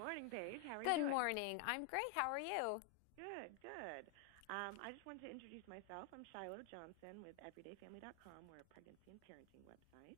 morning, Paige. How are Good you? Good morning. I'm great. How are you? Good, good. Um, I just wanted to introduce myself. I'm Shiloh Johnson with EverydayFamily.com. We're a pregnancy and parenting website.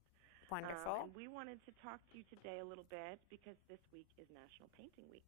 Wonderful. Um, and we wanted to talk to you today a little bit because this week is National Painting Week.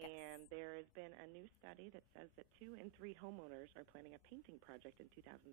Yes. And there has been a new study that says that two in three homeowners are planning a painting project in 2013.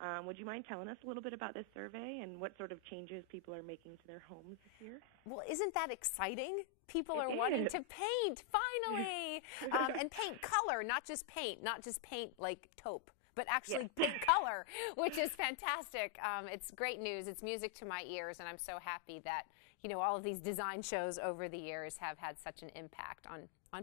Um, would you mind telling us a little bit about this survey and what sort of changes people are making to their homes this year? Well, isn't that exciting? People are wanting to paint finally, um, and paint color, not just paint, not just paint like taupe, but actually Yeah. paint color, which is fantastic. Um, it's great news. It's music to my ears, and I'm so happy that you know all of these design shows over the years have had such an impact on on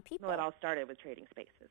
people. Well, it all started with trading spaces,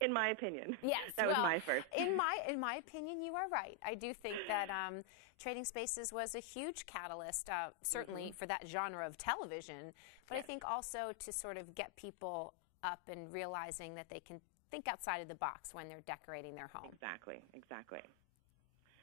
in my opinion. Yes, that was my first. in my in my opinion, you are right. I do think that um, Trading Spaces was a huge catalyst, uh, certainly for that genre of television. But I Mm-hmm. Think also to sort of get people up and realizing that they can think outside of the box when they're decorating their home. Exactly, exactly.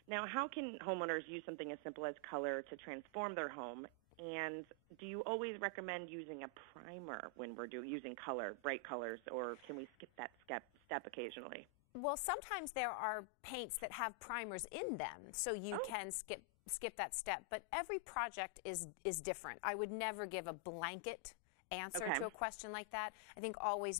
Now, how can homeowners use something as simple as color to transform their home? And do you always recommend using a primer when we're do, using color, bright colors, or can we skip that step, step occasionally? Well, sometimes there are paints that have primers in them, so you Oh. can skip skip that step. But every project is is different. I would never give a blanket answer Okay. to a question like that. I think always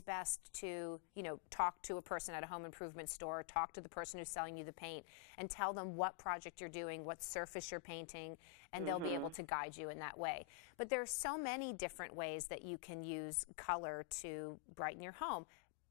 best to you know talk to a person at a home improvement store, talk to the person who's selling you the paint, and tell them what project you're doing, what surface you're painting, and they'll be able mm-hmm. to guide you in that way. But there are so many different ways that you can use color to brighten your home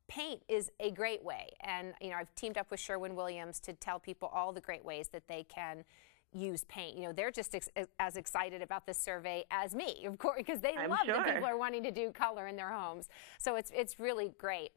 paint is a great way. And you know i've teamed up with sherwin williams to tell people all the great ways that they can use paint. You know they're just ex- as excited about this survey as me of course because they I'm love that people are wanting to do color in their homes. So it's it's really great.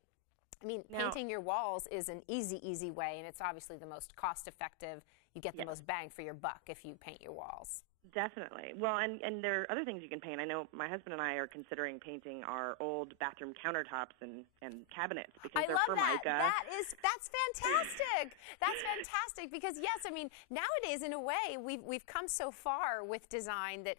I mean, Now- painting your walls is an easy, easy way, and it's obviously the most cost effective. You get the Yes. most bang for your buck if you paint your walls. Definitely. Well, and, and there are other things you can paint. I know my husband and I are considering painting our old bathroom countertops and, and cabinets because I they're love formica. that. That is that's fantastic. that's fantastic because yes, I mean nowadays in a way we've we've come so far with design that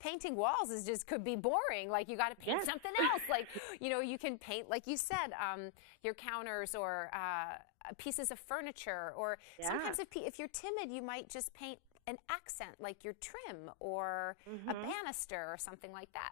painting walls is just could be boring. Like you got to paint Yes. something else. Like you know you can paint like you said um, your counters or uh, pieces of furniture or Yeah. sometimes if if you're timid you might just paint an accent like your trim or a Mm-hmm. banister or something like that.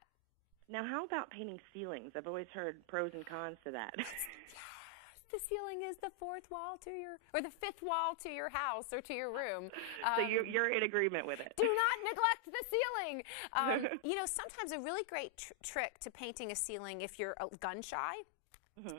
Now, how about painting ceilings? I've always heard pros and cons to that. the ceiling is the fourth wall to your or the fifth wall to your house or to your room. so Um, you're, you're in agreement with it. do not neglect the ceiling. Um, you know, sometimes a really great tr- trick to painting a ceiling if you're gun shy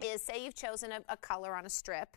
is say you've chosen a, a color on a strip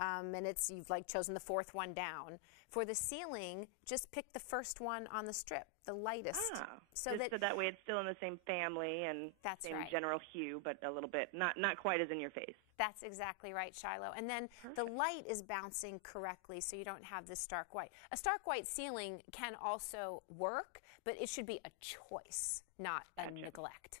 um, and it's you've like chosen the fourth one down for the ceiling just pick the first one on the strip the lightest Ah, so that so that way it's still in the same family and That's same right. general hue, but a little bit not not quite as in your face. That's exactly right, Shiloh. And then the light is bouncing correctly so you don't have this stark white. A stark white ceiling can also work, but it should be a choice, not a neglect.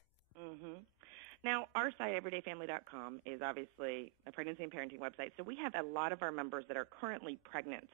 Now, our site, everydayfamily.com, is obviously a pregnancy and parenting website. So we have a lot of our members that are currently pregnant.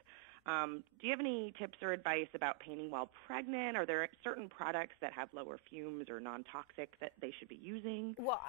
Um, do you have any tips or advice about painting while pregnant? Are there certain products that have lower fumes or non-toxic that they should be using? Well,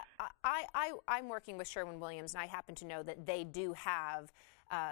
I, I, I'm working with Sherwin Williams, and I happen to know that they do have. Uh,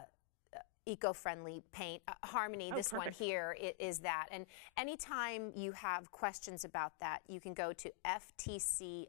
eco-friendly paint uh, harmony this one perfect. here is that. And anytime you have questions about that you can go to ftc.gov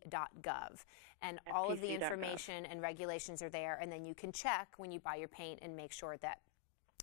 and all of the information and regulations are there. And then you can check when you buy your paint and make sure that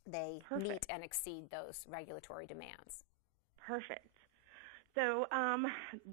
they meet and exceed those regulatory demands. Perfect. So, um,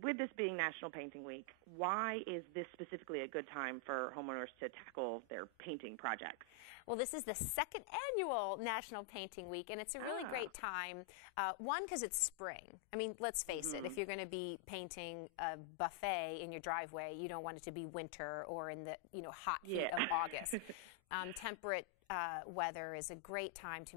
with this being National Painting Week, why is this specifically a good time for homeowners to tackle their painting projects? Well, this is the second annual National Painting Week, and it's a really Ah. great time. Uh, one, because it's spring. I mean, let's face it, if you're going to be painting a buffet in your driveway, you don't want it to be winter or in the you know hot heat Yeah. of August. um, temperate uh, weather is a great time to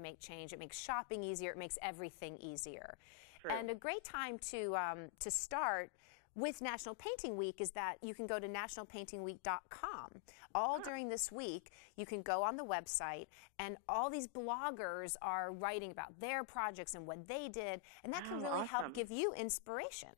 make change. It makes shopping easier. It makes everything easier. True. And a great time to um, to start with National Painting Week is that you can go to nationalpaintingweek.com. All during this week, you can go on the website, and all these bloggers are writing about their projects and what they did, and that can really help give you inspiration.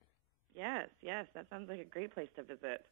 Yes, yes, that sounds like a great place to visit.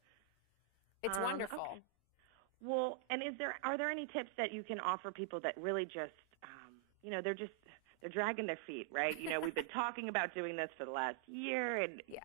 It's Um, wonderful. okay. Well, and is there are there any tips that you can offer people that really just, um, you know, they're just they're dragging their feet, right? You know, we've been talking about doing this for the last year, and Yeah.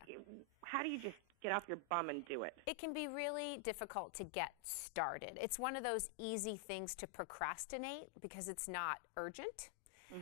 how do you just get off your bum and do it? It can be really difficult to get started. It's one of those easy things to procrastinate because it's not urgent.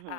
Uh,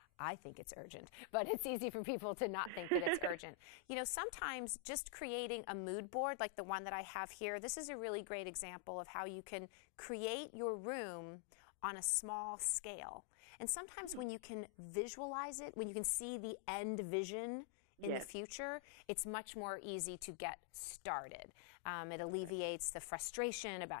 I think it's urgent, but it's easy for people to not think that it's urgent. You know, sometimes just creating a mood board like the one that I have here, this is a really great example of how you can create your room on a small scale. And sometimes when you can visualize it, when you can see the end vision in Yes. the future, it's much more easy to get started. Um, it alleviates the frustration about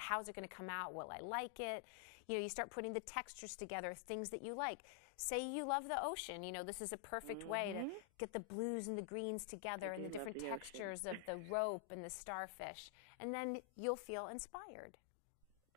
how's it going to come out, will I like it? You know, you start putting the textures together, things that you like. Say you love the ocean, you know, this is a perfect way to get the blues and the greens together and the different the ocean. textures of the rope and the starfish. And then you'll feel inspired.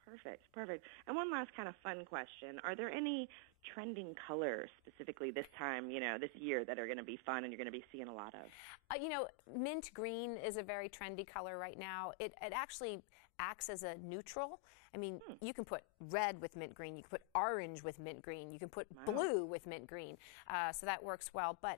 Perfect, perfect. And one last kind of fun question: Are there any trending colors specifically this time, you know, this year that are going to be fun and you're going to be seeing a lot of? Uh, you know, mint green is a very trendy color right now. It, it actually acts as a neutral. I mean, you can put red with mint green, you can put orange with mint green, you can put blue with mint green. Uh, so that works well. But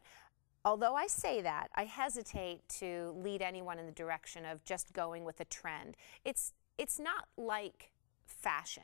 although I say that, I hesitate to lead anyone in the direction of just going with a trend. It's it's not like fashion.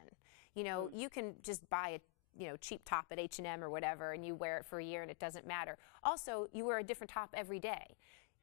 You know, you can just buy a you know cheap top at H&M or whatever and you wear it for a year and it doesn't matter. Also, you wear a different top every day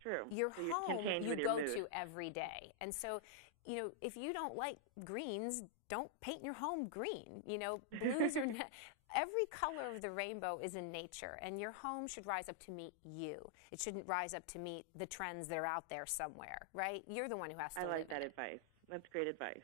True. your so home you go mood. to every day and so you know if you don't like greens don't paint your home green you know blues are every color of the rainbow is in nature and your home should rise up to meet you it shouldn't rise up to meet the trends that are out there somewhere right you're the one who has to I like that it. advice. That's great advice.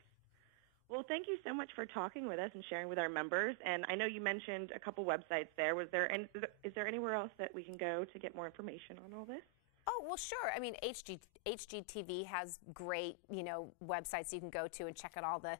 Well, thank you so much for talking with us and sharing with our members. And I know you mentioned a couple websites there. Was there any, is there anywhere else that we can go to get more information on all this? Oh well, sure. I mean, HG, HGTV has great, you know, websites you can go to and check out all the,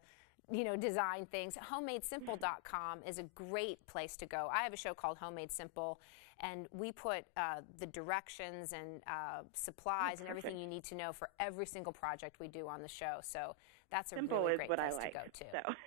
you know, design things. HomemadeSimple.com is a great place to go. I have a show called Homemade Simple, and we put uh, the directions and uh, supplies and everything you need to know for every single project we do on the show. So that's a Simple really is great what I like. to go to. So.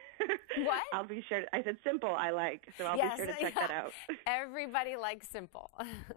What? I'll be sure. I said simple. I like. So I'll Yes, be sure to check that yeah. out. Everybody likes simple.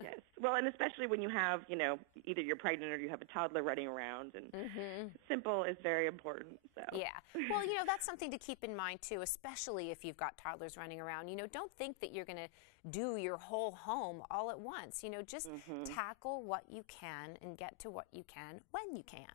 yes. Well, and especially when you have, you know, either you're pregnant or you have a toddler running around, and simple is very important. So. Mm-hmm. Yeah. Well, you know, that's something to keep in mind too, especially if you've got toddlers running around. You know, don't think that you're going to do your whole home all at once. You know, just tackle what you can and get to what you can when you can.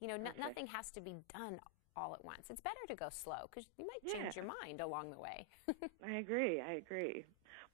You know, no, nothing has to be done all at once. It's better to go slow because you might change Yeah. your mind along the way. I agree. I agree.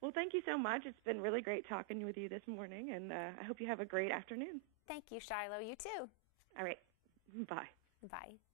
Well, thank you so much. It's been really great talking with you this morning, and uh, I hope you have a great afternoon. Thank you, Shiloh. You too. All right. Bye. Bye.